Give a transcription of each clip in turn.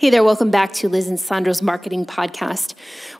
Hey there, welcome back to Liz and Sandro's Marketing Podcast.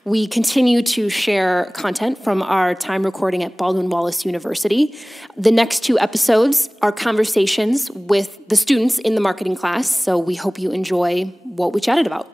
We continue to share content from our time recording at Baldwin Wallace University. The next two episodes are conversations with the students in the marketing class, so we hope you enjoy what we chatted about.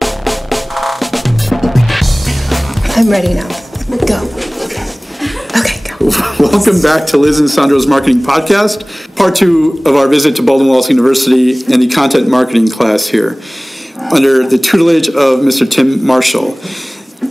I'm ready now. Go. Okay, go. Welcome back to Liz and Sandro's Marketing Podcast, part two of our visit to Baldwin Wallace University and the content marketing class here under the tutelage of Mr. Tim Marshall.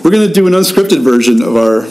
We're going to do an unscripted version of our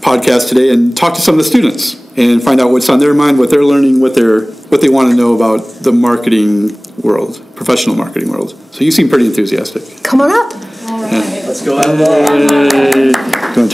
podcast today and talk to some of the students and find out what's on their mind, what they're learning, what they're what they want to know about the marketing world, professional marketing world. So you seem pretty enthusiastic. Come on up. All right, yeah. let's go. Hey.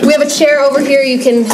We have a chair over here. You can.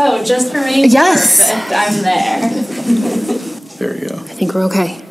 Oh, just for me? Yes. Perfect. I'm there. There you go. I think we're okay.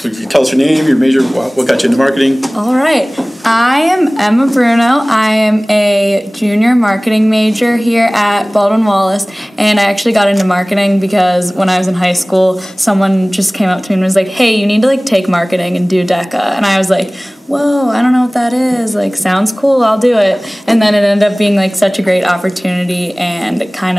So you tell us your name, your major, what got you into marketing? All right. I am Emma Bruno. I am a junior marketing major here at Baldwin Wallace, and I actually got into marketing because when I was in high school, someone just came up to me and was like, "Hey, you need to like take marketing and do DECA," and I was like, "Whoa, I don't know what that is. Like, sounds cool. I'll do it." And then it ended up being like such a great opportunity, and it kind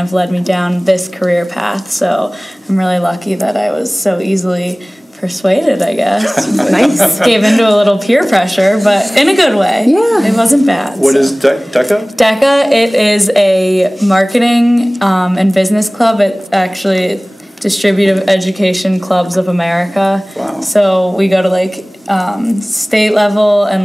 of led me down this career path. So I'm really lucky that I was so easily persuaded, I guess. nice. Gave into a little peer pressure, but in a good way. Yeah. It wasn't bad. What so. is De- DECA? DECA, it is a marketing um, and business club. It's actually Distributive Education Clubs of America. Wow. So we go to like um, state level and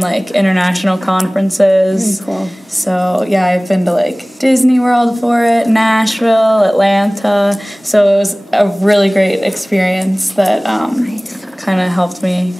like international conferences. Cool. So yeah, I've been to like Disney World for it, Nashville, Atlanta. So it was a really great experience that um, kind of helped me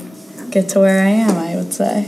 get to where I am. I would say.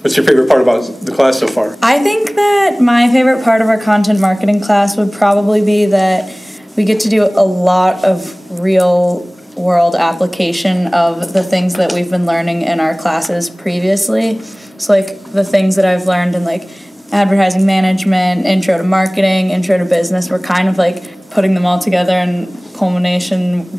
What's your favorite part about the class so far? I think that my favorite part of our content marketing class would probably be that we get to do a lot of real world application of the things that we've been learning in our classes previously. So, like the things that I've learned in like advertising management, intro to marketing, intro to business, we're kind of like putting them all together and culmination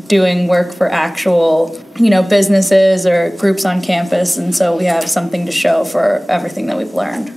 doing work for actual you know businesses or groups on campus and so we have something to show for everything that we've learned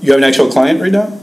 you have an actual client right now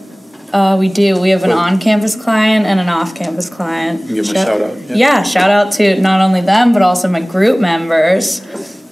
uh, we do. We have an on-campus client and an off-campus client. give them shout, a shout out. Yeah. yeah, shout out to not only them but also my group members.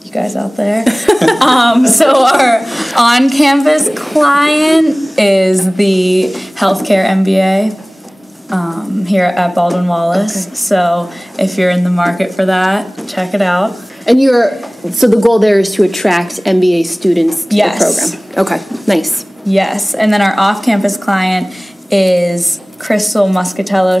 You guys out there. um, so our on-campus client is the healthcare MBA um, here at Baldwin Wallace. Okay. So if you're in the market for that, check it out. And you're so the goal there is to attract MBA students to yes. the program. Okay, nice. Yes, and then our off-campus client is Crystal Muscatello.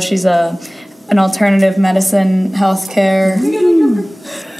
She's a an alternative medicine healthcare.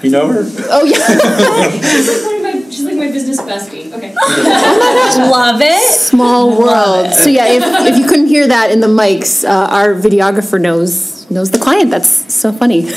You know her? Oh yeah. she's, like my, business bestie. Okay. Love it. Small world. It. So yeah, if, if you couldn't hear that in the mics, uh, our videographer knows knows the client. That's so funny.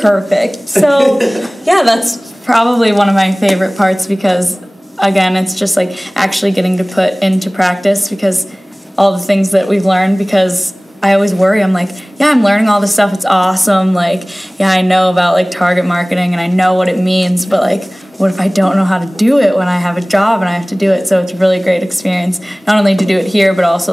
Perfect. So yeah, that's probably one of my favorite parts because again, it's just like actually getting to put into practice because all the things that we've learned because I always worry. I'm like, yeah, I'm learning all this stuff. It's awesome. Like, yeah, I know about like target marketing and I know what it means, but like, what if I don't know how to do it when I have a job and I have to do it? So it's a really great experience, not only to do it here, but also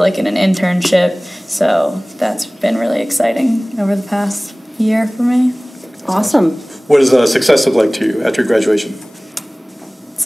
like in an internship. So that's been really exciting over the past year for me. Awesome. What does uh, success look like to you after graduation?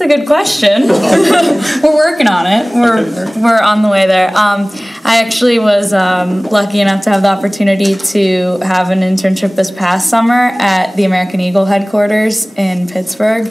It's a good question. we're working on it. We're we're on the way there. Um, I actually was um, lucky enough to have the opportunity to have an internship this past summer at the American Eagle headquarters in Pittsburgh.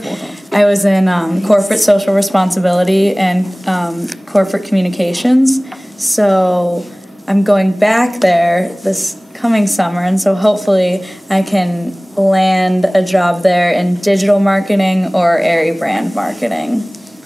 I was in um, corporate social responsibility and um, corporate communications. So I'm going back there this coming summer, and so hopefully I can land a job there in digital marketing or Aerie brand marketing.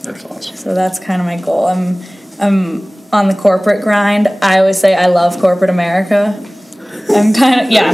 That's awesome. So that's kind of my goal. I'm I'm on the corporate grind. I always say I love corporate America. I'm kind of yeah.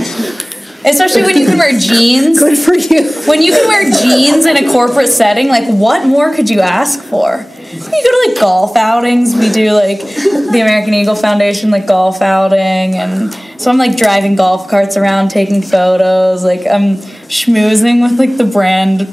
Especially when you can wear jeans. Good for you. When you can wear jeans in a corporate setting, like what more could you ask for? You go to like golf outings. We do like the American Eagle Foundation like golf outing and so I'm like driving golf carts around, taking photos. Like I'm schmoozing with like the brand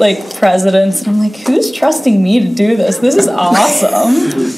like presidents, and I'm like, who's trusting me to do this? This is awesome.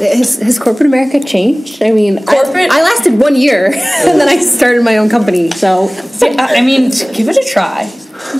Has, has corporate America changed? I mean, I- Corporate- I, lasted one year and then I started my own company, so I I mean, give it a try.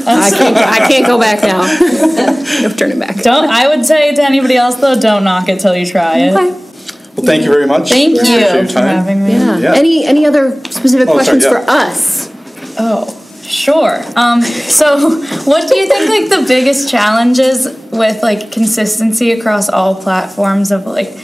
I can't, go, I can't go back now. no turning back. Don't. I would say to anybody else though, don't knock it till you try it. Okay. Well, thank you very much. Thank Appreciate your you for time. having me. Yeah. Yeah. Any any other specific Oh, sorry, questions yeah. for us? Oh, sure. Um, so, what do you think like the biggest challenges with like consistency across all platforms of like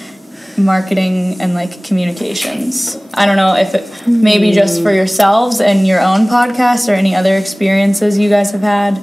marketing and like communications? I don't know if it maybe just for yourselves and your own podcast or any other experiences you guys have had.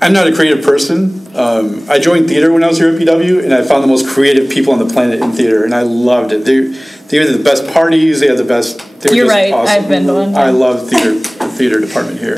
I'm not a creative person. Um, I joined theater when I was here at BW, and I found the most creative people on the planet in theater, and I loved it. They they had the best parties. They had the best. They were You're just right, Awesome. I've been to one, I love theater, the theater department here.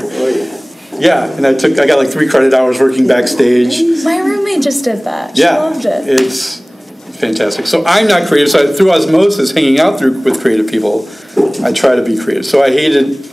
Yeah, and I took I got like three credit hours working backstage. My roommate just did that. She Yeah, loved it. it's fantastic. So I'm not creative. So I, through osmosis, hanging out through with creative people, I try to be creative. So I hated.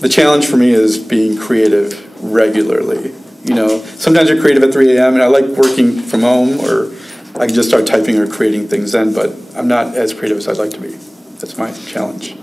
The challenge for me is being creative regularly. You know, sometimes you're creative at 3 a.m. and I like working from home, or I can just start typing or creating things then. But I'm not as creative as I'd like to be. That's my challenge.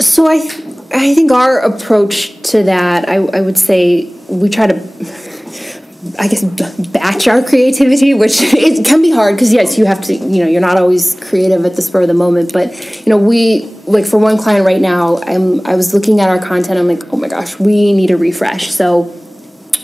So I, th- I think our approach to that, I, I would say we try to, I guess, batch our creativity, which it can be hard because yes, you have to, you know, you're not always creative at the spur of the moment. But you know, we like for one client right now, I'm I was looking at our content. I'm like, oh my gosh, we need a refresh. So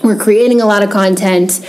we're creating a lot of content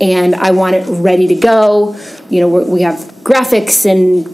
and I want it ready to go. You know, we have graphics and,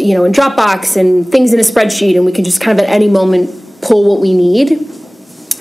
you know, in Dropbox and things in a spreadsheet, and we can just kind of at any moment pull what we need.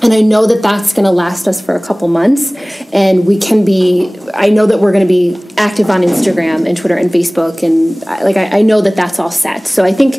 And I know that that's going to last us for a couple months. And we can be, I know that we're going to be active on Instagram and Twitter and Facebook. And I- like, I, I know that that's all set. So I think,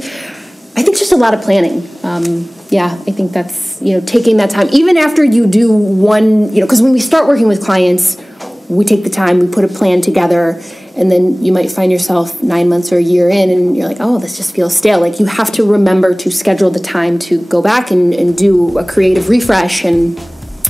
I think just a lot of planning. Um, yeah, I think that's you know taking that time even after you do one you know because when we start working with clients, we take the time, we put a plan together, and then you might find yourself nine months or a year in, and you're like, oh, this just feels stale. Like you have to remember to schedule the time to go back and, and do a creative refresh, and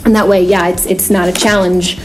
and that way, yeah, it's it's not a challenge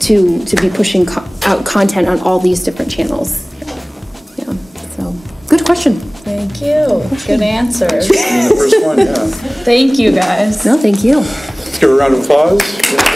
to to be pushing co- out content on all these different channels. Yeah, so good question. Thank you. Good answer. Being the first one, yeah. Thank you guys. No, thank you. Let's give a round of applause.